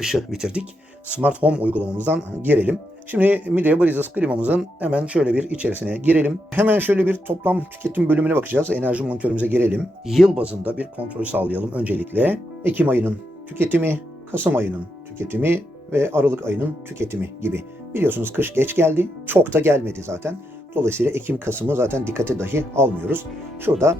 kışı bitirdik. Smart Home uygulamamızdan girelim. Şimdi Midea Brizos klimamızın hemen şöyle bir içerisine girelim. Hemen şöyle bir toplam tüketim bölümüne bakacağız. Enerji monitörümüze girelim. Yıl bazında bir kontrol sağlayalım öncelikle. Ekim ayının tüketimi, Kasım ayının tüketimi ve Aralık ayının tüketimi gibi. Biliyorsunuz kış geç geldi. Çok da gelmedi zaten. Dolayısıyla Ekim, Kasım'ı zaten dikkate dahi almıyoruz. Şurada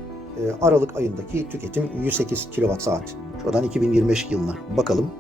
e, Aralık ayındaki tüketim 108 kWh. Şuradan 2025 yılına bakalım.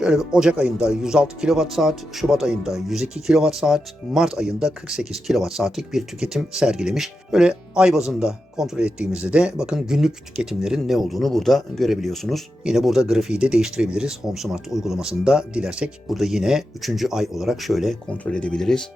Şöyle bir Ocak ayında 106 kWh Şubat ayında 102 kWh Mart ayında 48 kWh saatlik bir tüketim sergilemiş. Böyle ay bazında kontrol ettiğimizde de bakın günlük tüketimlerin ne olduğunu burada görebiliyorsunuz. Yine burada grafiği de değiştirebiliriz. Home Smart uygulamasında dilersek burada yine 3. ay olarak şöyle kontrol edebiliriz.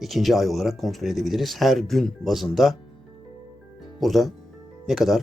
2. ay olarak kontrol edebiliriz. Her gün bazında burada ne kadar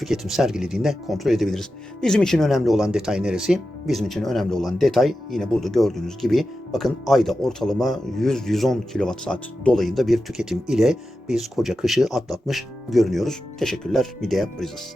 tüketim sergilediğinde kontrol edebiliriz. Bizim için önemli olan detay neresi? Bizim için önemli olan detay yine burada gördüğünüz gibi bakın ayda ortalama 100-110 kWh dolayında bir tüketim ile biz koca kışı atlatmış görünüyoruz. Teşekkürler Midea Brizos.